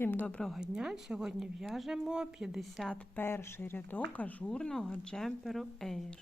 Всім доброго дня! Сьогодні в'яжемо 51 рядок ажурного джемперу Air.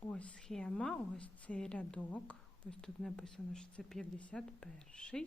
Ось схема, ось цей рядок. Ось тут написано, що це 51.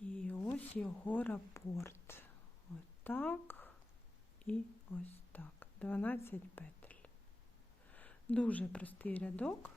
І ось його рапорт. Ось так і ось так. 12 петель. Дуже простий рядок.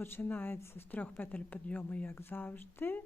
Починається з трьох петель підйому, як завжди.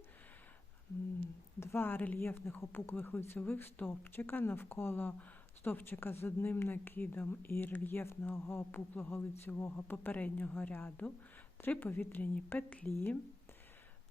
Два рельєфних опуклих лицьових стовпчика. Навколо стовпчика з одним накидом і рельєфного опуклого лицьового попереднього ряду, три повітряні петлі,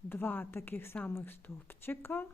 два таких самих стовпчика,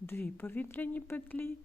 дві повітряні петлі.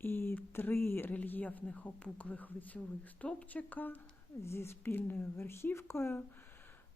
І три рельєфних опуклих лицьових стовпчика зі спільною верхівкою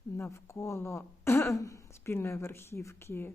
навколо спільної верхівки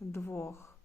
двох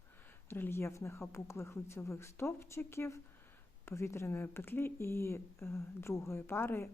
рельєфних опуклих лицьових стовпчиків, повітряної петлі і е, другої пари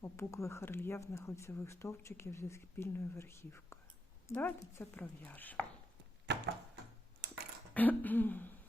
опуклих рельєфних лицьових стовпчиків зі спільною верхівкою. Давайте це пров'яжемо.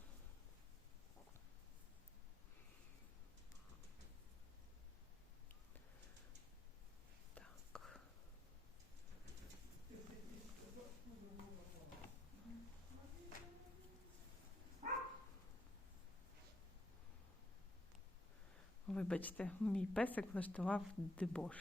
Вибачте, мій песик влаштував дебош.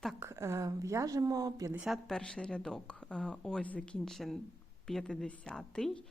Так, е, в'яжемо 51 рядок. Е, ось закінчен 50-й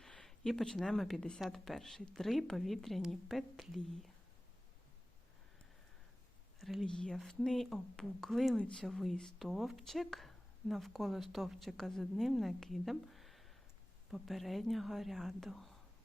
і починаємо 51-й. Три повітряні петлі. Рельєфний опуклий лицьовий стовпчик навколо стовпчика з одним накидом попереднього ряду.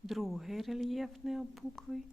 Другий рельєфний опуклий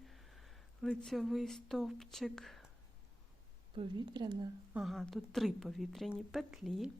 лицьовий стовпчик, повітряна, ага, тут три повітряні петлі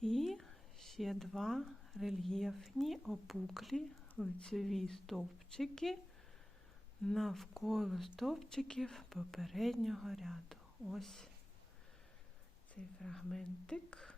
і ще два рельєфні опуклі лицьові стовпчики навколо стовпчиків попереднього ряду. Ось цей фрагментик.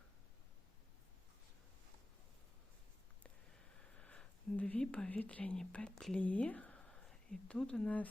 Дві повітряні петлі. І тут у нас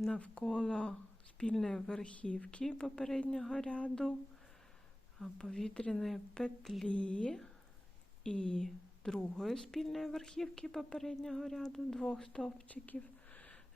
навколо спільної верхівки попереднього ряду, повітряної петлі і другої спільної верхівки попереднього ряду, двох стовпчиків,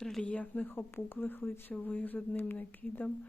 рельєфних опуклих лицьових з одним накидом.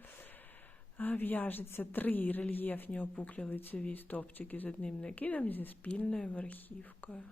В'яжеться три рельєфні опуклі лицьові стовпчики з одним накидом зі спільною верхівкою.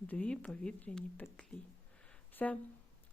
Дві повітряні петлі. Все,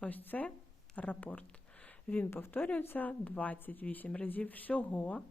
ось це рапорт. Він повторюється 28 разів всього.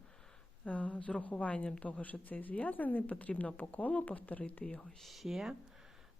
Е, з урахуванням того, що цей зв'язаний, потрібно по колу повторити його ще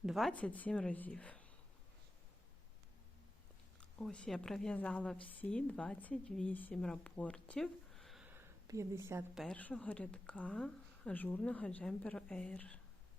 27 разів. Ось я пров'язала всі 28 рапортів 51-го рядка ажурного джемперу Air.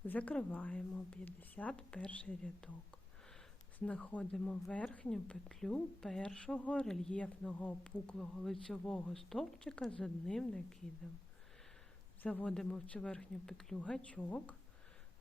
Закриваємо 51 рядок. Знаходимо верхню петлю першого рельєфного опуклого лицьового стовпчика з одним накидом. Заводимо в цю верхню петлю гачок,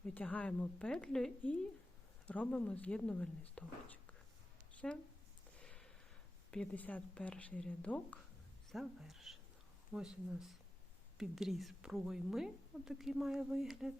витягаємо петлю і робимо з'єднувальний стовпчик. Все. 51 рядок завершено. Ось у нас підріз пройми, отакий має вигляд.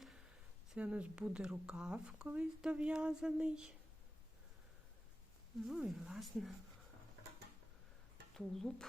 Це у нас буде рукав колись дов'язаний. Ну і, власне, тулуб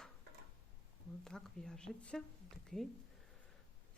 отак в'яжеться. Такий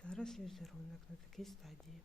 зараз візерунок на такій стадії.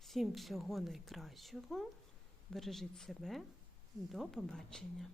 Всім всього найкращого. Бережіть себе. До побачення!